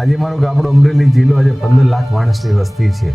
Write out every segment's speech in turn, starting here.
આજે મારો ગામડો અમરેલી જિલ્લો આજે પંદર લાખ માણસની વસ્તી છે.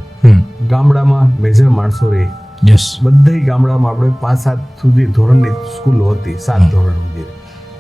ગામડામાં મેજર માણસો રહે. યસ બધા ગામડામાં આપણે પાંચ સાત સુધી ધોરણની સ્કૂલો હતી સાત ધોરણ સુધી.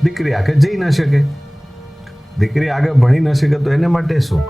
દીકરી આગળ જઈ ન શકે. દીકરી આગળ ભણી ન શકે તો એને માટે શું?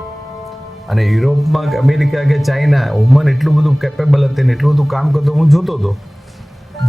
અને યુરોપમાં અમેરિકા કે ચાઇના વુમન એટલું બધું કેપેબલ હતી ને એટલું બધું કામ કરતો હું જોતો હતો.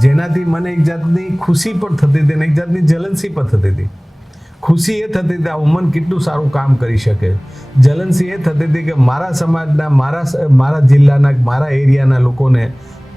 જેનાથી મને એક જાતની ખુશી પણ થતી હતી અને એક જાતની જલનસી પણ થતી હતી. ખુશી એ થતી હતી, આ વુમન કેટલું સારું કામ કરી શકે. જલનસી એ થતી હતી કે મારા સમાજના, મારા મારા જિલ્લાના, મારા એરિયાના લોકોને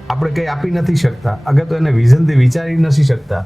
આપણે કંઈ આપી નથી શકતા. અગર તો એને વિઝનથી વિચારી નથી શકતા.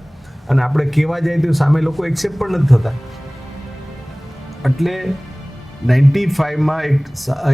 અને આપણે કહેવા જાય તો સામે લોકો એક્સેપ્ટ પણ નથી થતા. એટલે નાઇન્ટી ફાઇવમાં એક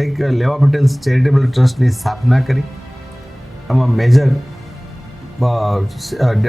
એક લેવા પટેલ ચેરિટેબલ ટ્રસ્ટની સ્થાપના કરી. એમાં મેજર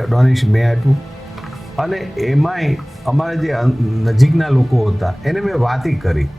ડોનેશન મેં આપ્યું. અને એમાંય અમારા જે નજીકના લોકો હતા એને મેં વાતી કરી.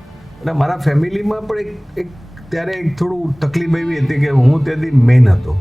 અને મારા ફેમિલીમાં પણ એક એક ત્યારે એક થોડું તકલીફ એવી હતી કે હું તેથી મેન હતો.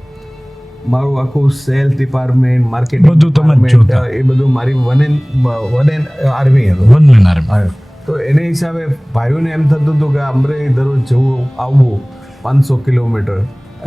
મારું આખું સેલ્સ ડિપાર્ટમેન્ટ માર્કેટિંગ બધું તમે એ બધું મારી one N one N army હતું. વન એન આર્મી તો એને હિસાબે ભાઈઓને એમ થતું હતું કે અમરે દરરોજ જવું આવવું પાંચસો કિલોમીટર.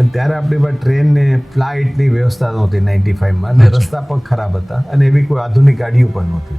ત્યારે આપણી પાસે ટ્રેન ને ફ્લાઇટની વ્યવસ્થા નહોતી નાઇન્ટી ફાઇવમાં અને રસ્તા પણ ખરાબ હતા. અને એવી કોઈ આધુનિક ગાડીઓ પણ નહોતી.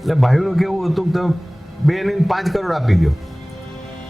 એટલે ભાઈઓનું કેવું હતું કે તમે બે ને પાંચ કરોડ આપી દો.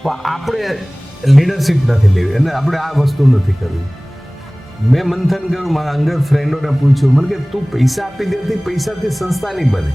પણ આપણે લીડરશિપ નથી લેવી. અને આપણે આ વસ્તુ નથી કરવી. મેં મંથન કર્યું મારા અંગત ફ્રેન્ડોને પૂછ્યું. મને કે તું પૈસા આપી દેતી પૈસાથી સંસ્થા નહીં બને.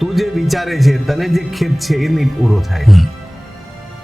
તું જે વિચારે છે તને જે ખેત છે એ નહીં પૂરો થાય.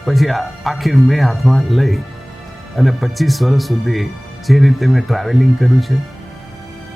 પછી આખી આખીર મેં હાથમાં લઈ અને પચીસ વર્ષ સુધી જે રીતે મેં ટ્રાવેલિંગ કર્યું છે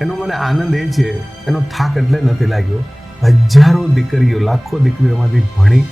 એનો મને આનંદ એ છે એનો થાક એટલે નથી લાગ્યો. હજારો દીકરીઓ લાખો દીકરીઓમાંથી ભણી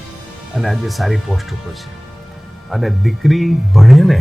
અને આજે સારી પોસ્ટ ઉપર છે. અને દીકરી ભણે ને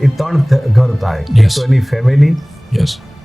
એ ત્રણ ઘર થાય. તો એની ફેમિલી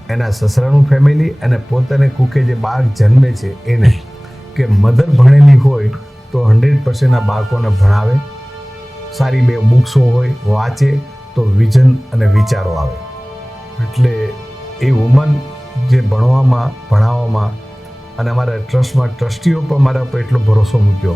એના સસરાનું ફેમિલી અને પોતાને કુકે જે બાળક જન્મે છે એને કે મધર ભણેલી હોય તો હંડ્રેડ પર્સન્ટ આ બાળકોને ભણાવે. સારી બે બુક્સો હોય વાંચે તો વિઝન અને વિચારો આવે. એટલે એ વુમન જે ભણવામાં ભણાવવામાં અને અમારા ટ્રસ્ટમાં ટ્રસ્ટીઓ પણ મારા પર એટલો ભરોસો મૂક્યો.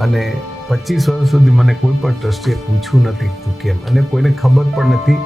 અને પચીસ વર્ષ સુધી મને કોઈ પણ ટ્રસ્ટીએ પૂછ્યું નથી તું કેમ? અને કોઈને ખબર પણ નથી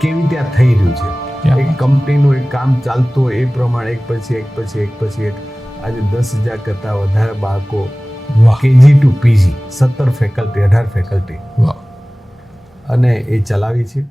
કેવી ત્યાં થઈ રહ્યું છે. એક કંપનીનું એક કામ ચાલતું હોય એ પ્રમાણે એક પછી એક પછી એક પછી એક. આજે દસ હજાર કરતાં વધારે બાળકો કેજી ટુ પીજી સત્તર ફેકલ્ટી અઢાર ફેકલ્ટી અને એ ચલાવી છે.